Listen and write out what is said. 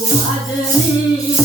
وأدني